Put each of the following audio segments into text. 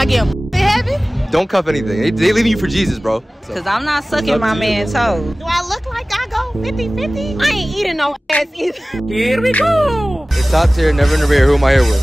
I getting heavy? Don't cuff anything. They, they leaving you for Jesus, bro. So. Cause I'm not sucking my man's toes. Do I look like I go 50-50? I ain't eating no ass either. Here we go. It's top tier, never in the rear. Who am I here with?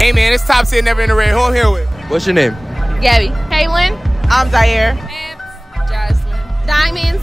Hey man, it's top tier, never in the rear. Who am I'm here with? What's your name? Gabby. Kaylin. I'm Zaire. Jocelyn. Diamonds.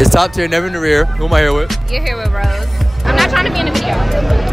It's top tier, never in the rear. Who am I here with? You're here with Rose. I'm not trying to be in the video.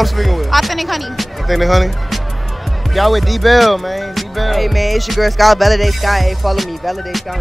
I'm speaking with? Authentic honey. I think the honey. Y'all with D Bell, man. D Bell. Hey man, it's your girl Sky. Validate Sky. Hey, follow me. Validate Sky.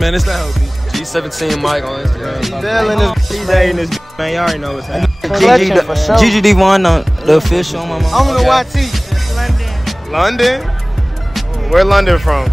Man, it's not healthy. G17 Mike on Instagram. D Bell in this DJ in this man. Y'all already know what's happening. GG D1 on uh, the official on my mom. I'm the YT. London, London. Oh, where London from?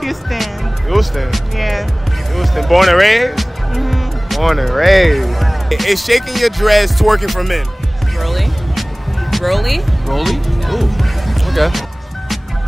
Houston. Houston. Yeah. Houston. Born and raised. Mm-hmm. Born and raised. It's shaking your dress, twerking for men. Rolly. Rolly. Rolly? Ooh. Okay.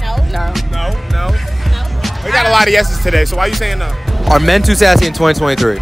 No. No, no. No. We got a lot of yeses today, so why are you saying no? Are men too sassy in 2023?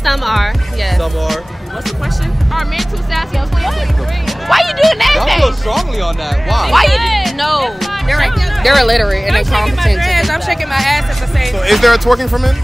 Some are, yes. Some are. What's the question? Are men too sassy in 2023? Why are you doing Y'all that feel strongly on that. Why? Why you no? They're they're illiterate and I'm shaking my incompetent. dreads. I'm shaking my ass at the same So time. is there a twerking for men?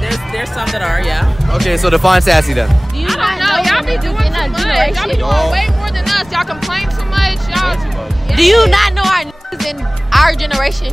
There's there's some that are, yeah. Okay, so define sassy then. Do you I don't know. Y'all be doing too much. Y'all be doing way more than us. Y'all complain too much. Y'all. Do you not know our niggas in our generation?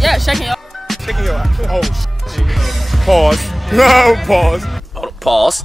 Yeah, shaking your Shaking your ass. Oh, shit. Pause. No, pause. pause.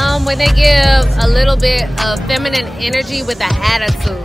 Um, when they give a little bit of feminine energy with an attitude.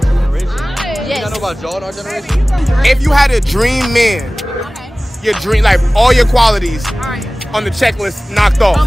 Yes. You know about y'all in our generation? If you had a dream man, your dream, like all your qualities on the checklist knocked off.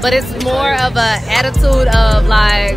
But it's more of an attitude of like,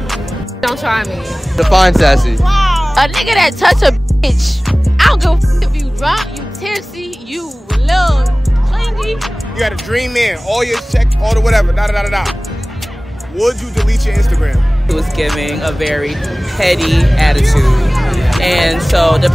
don't try me. Define sassy. A nigga that touch a bitch. I don't give a f- if you drunk, you tipsy, you little clingy. You got a dream man, all your check, all the whatever, da da da da da. Would you delete your Instagram? It was giving a very petty attitude. And so the,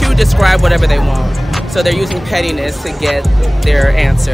to describe whatever they want. So they're using pettiness to get their answer.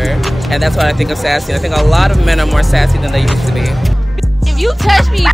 And that's what I think of sassy. I think a lot of men are more sassy than they used to be. If you touch me,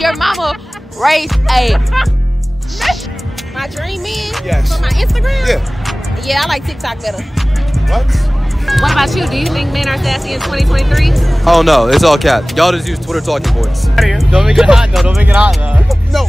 your, your mama raised a. My dream man Yes. for my Instagram. Yeah. Yeah, I like TikTok better. What? What about you? Do you think men are sassy in 2023? Oh no, it's all cap. Y'all just use Twitter talking points. Don't make it hot though. Don't make it hot though. No.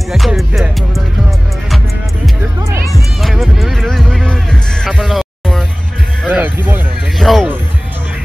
Yo,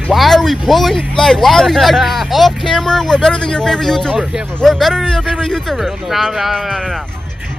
why are we pulling? Like, why are we like off camera? We're better than your favorite YouTuber. We're better than your favorite YouTuber. No, no, no, no, no, no.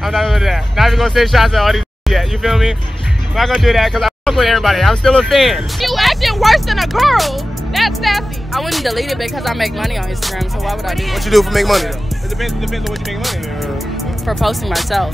I'm not gonna do that. Not even gonna say shots at all these yet. You feel me? I'm not gonna do that because I fuck with everybody. I'm still a fan. You acting worse than a girl. That's sassy. I wouldn't delete it because I make money on Instagram, so why would I do What you do for make money though? It depends. It depends on what you make money. For posting myself.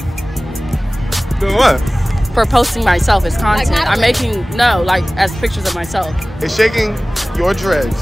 doing what? For posting myself as content. Like I'm making no, like as pictures of myself. It's shaking your dreads.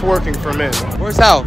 Twerking for men. Where's Hal?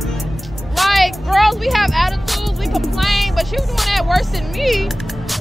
Like girls, we have attitudes, we complain, but you doing that worse than me.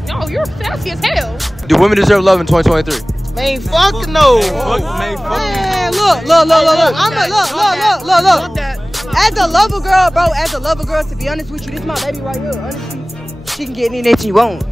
No, you're sassy as hell. Do women deserve love in 2023? Man, fuck no. Man, look, look, look, look, look. I'm a look, look, look, look, look. As a lover girl, bro, as a lover girl, to be honest with you, this my baby right here. Honestly, she can get anything she want.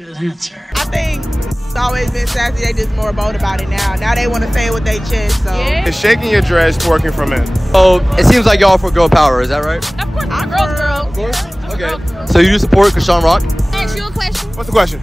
I think it's always been sassy. They just more bold about it now. Now they want to say it with their chest. So It's shaking your dress, twerking for men. Oh, it seems like y'all for girl power. Is that right? Of course, I'm girls, girl. Of course. Okay. So you do support Chrisean Rock? I Ask you a question. What's the question?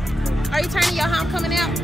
Are you turning your homecoming out?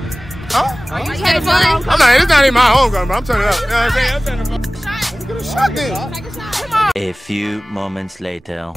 Huh? Are you having fun? I'm not. It's not even my homecoming, but I'm turning it up. You know what I'm saying? I'm turning it up. Get a shot then. Take a shot. Come on. A few moments later.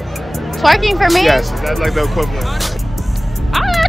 Twerking for me? Yes, that's like the equivalent.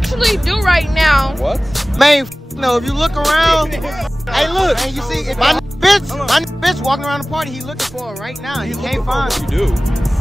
I actually do right now. What? Man, no, if you look around, hey, look, and you see, if my n- bitch, my bitch walking around the party, he looking for her right now. He can't find her. You do.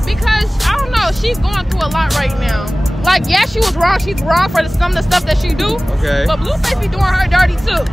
Because I don't know, she's going through a lot right now. Like, yeah, she was wrong. She's wrong for the, some of the stuff that she do. Okay. But Blueface be doing her dirty too.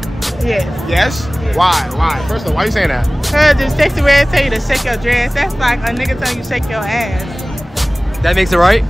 Yes. Yes? Why? Why? First of all, why are you saying that? Cause the sexy way to tell you to shake your dress. That's like a nigga telling you shake your ass. That makes it right?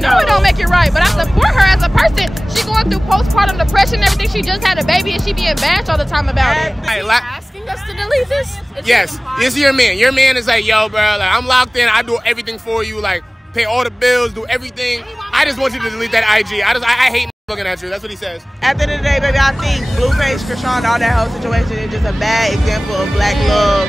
No, it don't make it right. But I support her as a person. She going through postpartum depression and everything. She just had a baby and she being bashed all the time about it. Hey, la- Asking us to delete this? It's Yes, this is your man. Your man is like, yo, bro, like I'm locked in. I do everything for you. Like, pay all the bills, do everything. I just want you to delete that IG. I just, I, I hate looking at you. That's what he says. At the end of the day, baby, I think Blueface, Chrisean, all that whole situation is just a bad example of black love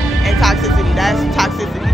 and toxicity. That's toxicity.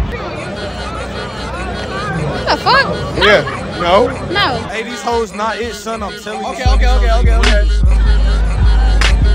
What the fuck? Yeah. No. No. Hey, these hoes not it, son. I'm telling you. Okay, okay, okay, okay, okay.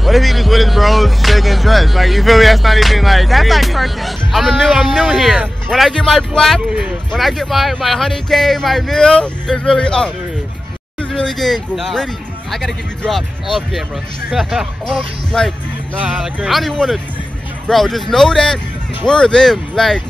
What if he just with his bros shaking dress? Like you feel me? That's not even like. That's like crazy. twerking. I'm a new. I'm new here. When I get my plat, when I get my my hundred k, my meal, it's really up. This is really getting gritty. I gotta give you drop off camera. Oh, like nah, like I don't even want to, bro. Just know that we're them. Like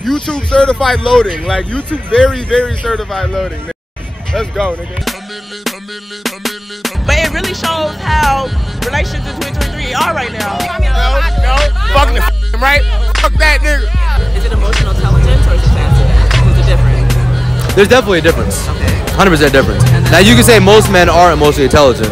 YouTube certified loading. Like YouTube very very certified loading. nigga. Let's go, nigga. But it really shows how relationships in 2023 are right now. No, no, fuck the f- right. Fuck that nigga. Is it emotional intelligence or is it fancy? Is it different? There's definitely a difference. Okay. 100% difference. Now you can say most men are emotionally intelligent.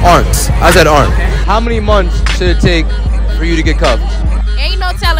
Aren't. I said aren't. How many months should it take for you to get cuffed? Ain't no telling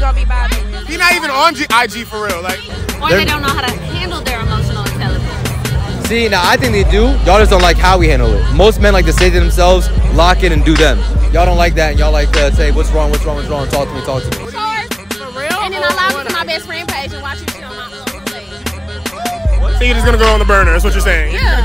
what else he gonna be buying. He not even on G- IG for real. Like Or They're- don't know how to handle their emotional intelligence. See, now I think they do. Y'all just don't like how we handle it. Most men like to say to themselves, lock in and do them. Y'all don't like that, and y'all like to say, what's wrong, what's wrong, what's wrong, talk to me, talk to me. Real? And then I log into my best friend page and watch you shit on my own page. So you're just gonna go on the burner. That's what you're saying. You're Yeah.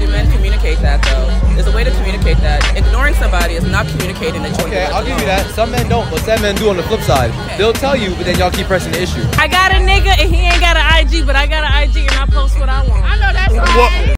Gonna go Do men communicate that though? There's a way to communicate that. Ignoring somebody is not communicating that you Okay, I'll give you that. Some men don't, but some men do on the flip side. They'll tell you, but then y'all keep pressing the issue. I got a nigga and he ain't got an IG, but I got an IG and I post what I want. I know that's right.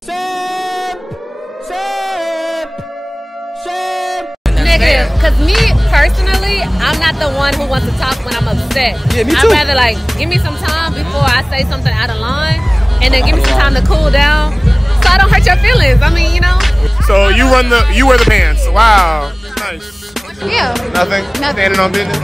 Nigga, cause me personally, I'm not the one who wants to talk when I'm upset. Yeah, me too. I'd rather like give me some time before I say something out of line, and then give me some time to cool down, so I don't hurt your feelings. I mean, you know. So you run the, you wear the pants. Wow, nice. Yeah. Nothing. Nothing. Standing on business.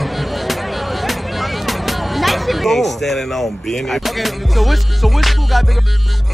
Nice. Standing on business. Okay, so which so which school got bigger?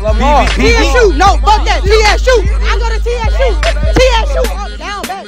Lamar. TSU. No, fuck that. TSU. I go to TSU. TSU. Up, down, back.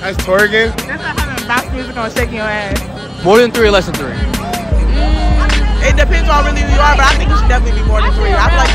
That's Torgan. That's not having box music on shaking your ass. More than three or less than three? Mm. It depends on really who you are, but I think you should definitely be more than three. I feel like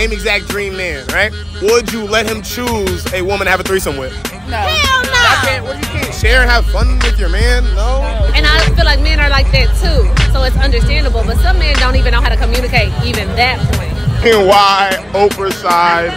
Same exact dream man, right? Would you let him choose a woman to have a threesome with? No. Hell no. I can't. What you can't share and have fun with your man? No. And I feel like men are like that too, so it's understandable. But some men don't even know how to communicate even that point. And why Oprah side?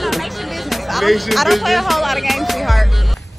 Business. I don't, I don't play a whole lot of games, sweetheart.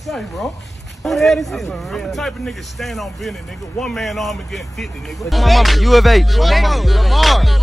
Sorry, bro. Who the hell this is? I'm the type of nigga stand on business, nigga. One man arm and getting 50, nigga. My mama, U of H. Lamar.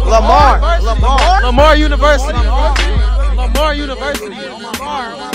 Lamar. Lamar. Lamar University. Lamar University. Lamar.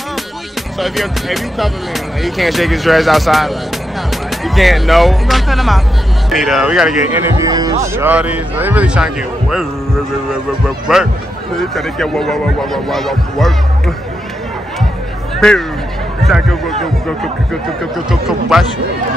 So if you're if you cover me, like, he can't shake his dress outside. Like, you can't know. We're gonna turn them off. Need uh, we gotta get interviews, shorties. They really trying to get work, work, work, work, work, work. They trying to get work, work, work, work, work, work, work. Boom. Trying to go, go, go, go, go, go, go, go, go, go, go.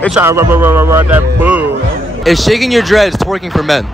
They trying to rub, rub, rub, rub, rub that bull. Is shaking your dreads twerking for men?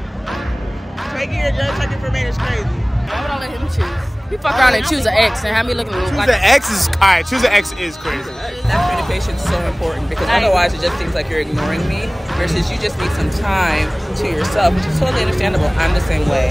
Taking your judge taking for men is crazy. Why would I let him choose? He fuck around and choose an ex and have me looking Choose like an X is alright. Choose an X is crazy. That communication is so important because otherwise it just seems like you're ignoring me versus you just need some time to yourself, which is totally understandable. I'm the same way.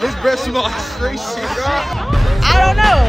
His breath smell like straight shit. I don't know.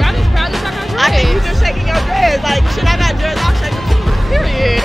Y'all just probably suck on I think you just shaking your dreads. Like, should I got dreads? I'll shake them too. Period.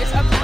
It's up to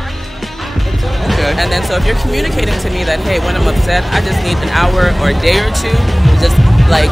Okay. And then so if you're communicating to me that hey, when I'm upset, I just need an hour or a day or two to just like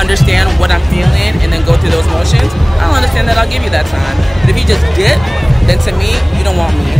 understand what I'm feeling and then go through those motions, I'll understand that. I'll give you that time. But if you just dip, then to me, you don't want me.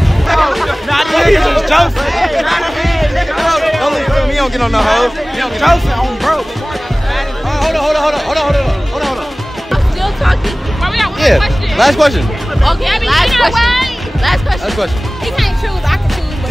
Only for me, don't get on the hoe. Joseph on bro. Hold on, hold on, hold on, hold on, hold on, hold on, hold on. I'm still talking. Why we got one Yeah. question? Last question. Okay, last question. Last question. Last question. He can't choose. I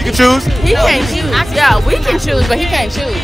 can choose. But You can choose. He can't choose. Yeah, we can choose, but he can't choose.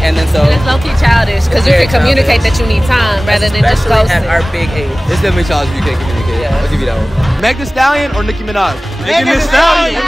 And then so And it's low key childish because you Very can communicate that you need time rather than just especially ghosting. at our big age. It's definitely childish if you can't communicate. Yeah. I'll give you that one. Meg Thee Stallion or Nicki Minaj? Nicki Minaj. Stallion.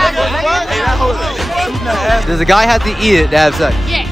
Does a guy have to eat it to have sex? Yes.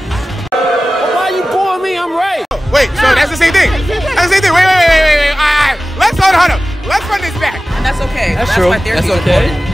Why are you pouring me? I'm right. Wait, so that's the same thing. That's the same thing. Wait, wait, wait, wait, wait. wait. All right, let's hold on. hold. Let's run this back. And that's okay. That's true. why That's okay. important.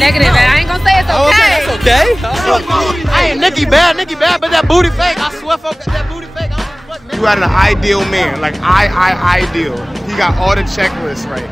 Negative. I ain't gonna say it's Oh, okay. okay, that's okay. I ain't Nicki bad, Nicki bad, but that booty fake. I swear, folks, that booty fake. I don't know what, man. You had an ideal man, like I, I, ideal. He got all the checklists right.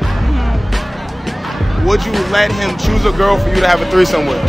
Would you let him choose a girl for you to have a threesome with?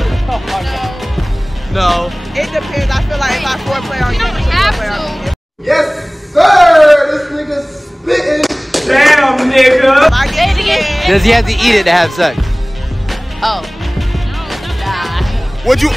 No. It depends. I feel like if I foreplay on you, don't you have foreplay on to. Yes, sir. This nigga spitting. Damn, nigga. If I get it again. Does he have to eat it to have sex? Oh. Nah. Would you? You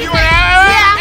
You yeah.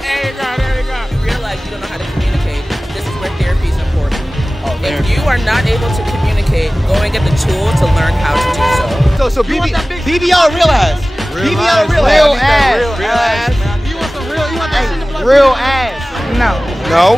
There you go. There you go. You realize you don't know how to communicate. This is where therapy is important. Oh, if you are not able to communicate, go and get the tool to learn how to do so. So, so BB, BBL real ass. BBL real, Real ass. ass. Real ass. You want some real? You want that hey, real ass? No, No.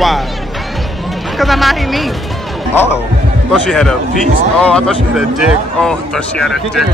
Why? because I'm out here me. Oh. Thought she had a piece. Oh, I thought she had a dick. Oh, I thought she had a dick.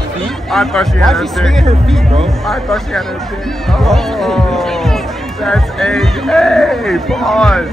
I thought she had a dick. her feet, bro? I thought she had a dick. Oh, that's a hey, pause.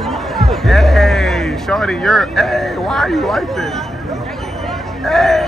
Hey, Shawty, you're hey. Why are you like this? Hey.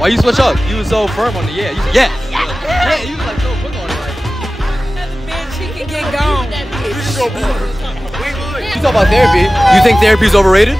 Why you switch up? You was so firm on the yeah. You said yes. Yeah, you was like so quick on it. Like, Bitch, he can get gone. you talk about therapy. You think therapy is overrated?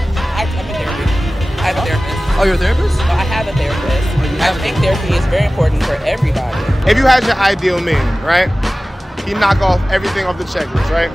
I have a therapist. Oh, you're a therapist? No, I have a therapist. Oh, I think therapy is very important for everybody. If you had your ideal man, right? He knock off everything off the checklist, right?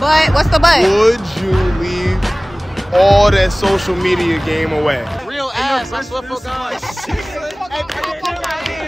But what's the but? Would you leave all that social media game away? Real ass. I swear for God.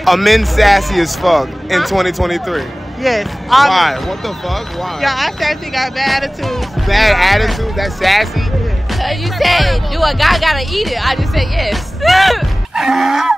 A men sassy as fuck in 2023. Yes. Why? Um, what the fuck? Why? Yeah, I said she got bad attitudes. Bad attitude, that's sassy. Cause you said, do a guy gotta eat it? I just said yes.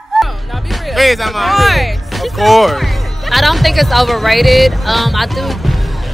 Now be real. Please, I'm Of Of course. I don't think it's overrated. Um, I do,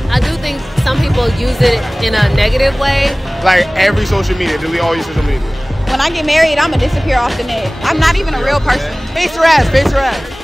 I do think some people use it in a negative way. Like every social media, do we all use social media? When I get married, I'm gonna disappear off the net. I'm not even a real person. Face your ass. Face your ass.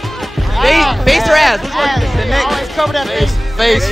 Face, face her ass. Which one? The neck. Always cover that face. Face.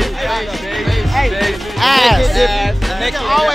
Hey, ass. The neck. Always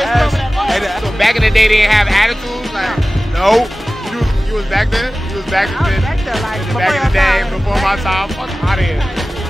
cover that. So back in the day, they didn't have attitudes. Like, no. You, you was back then. You was back then. Back there, like, back in the day, before my time. Fuck out of here.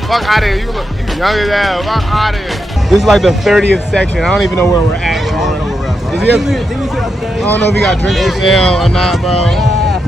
Fuck out of here. You look, you young as hell. Fuck out of here. This is like the 30th section. I don't even know where we're at. Does he have, I don't know if he got drinks for sale or not, bro. I'm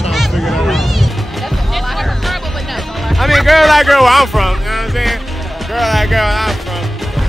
trying to figure that out. I mean, girl like girl where I'm from. You know what I'm saying? Girl like girl where I'm from.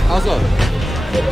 How so?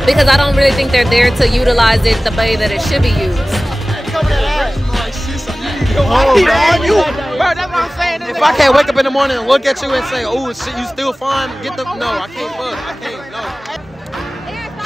Because I don't really think they're there to utilize it the way that it should be used. Oh, man, you, bro, that's what I'm saying. If I can't wake up in the morning and look at you and say, "Oh, shit, you still fine," get the no, I can't fuck. I can't. No.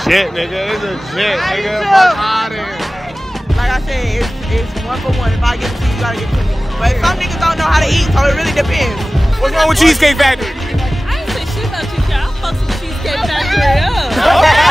Shit, nigga. This is shit, nigga. Fuck out of here. Like I said, it's, it's one for one. If I give it to you, you gotta give it to me. But some niggas don't know how to eat, so it really depends. What's wrong with Cheesecake Factory? I ain't say shit about cheesecake. I'll fuck some cheesecake factory up.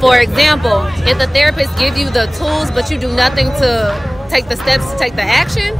For example, if the therapist give you the tools, but you do nothing to take the steps to take the action,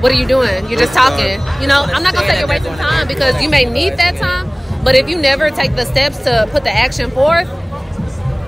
what are you doing? You're just talking. You know, I'm not gonna say you're wasting time because you may need that time, but if you never take the steps to put the action forth,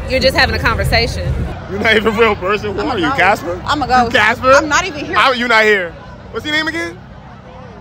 you're just having a conversation. You're not even a real person. Who are you, Casper? I'm a ghost. You Casper? I'm not even here. How you not here? What's your name again?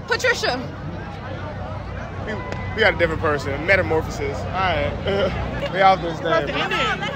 Patricia. We got a different person. Metamorphosis. All right. we off this thing.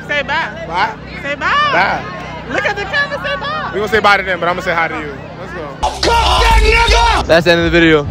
Say bye. Bye. Say bye. Bye. Look at the camera. Say bye. We gonna say bye to them, but I'm gonna say hi to you. Let's go. That's the end of the video.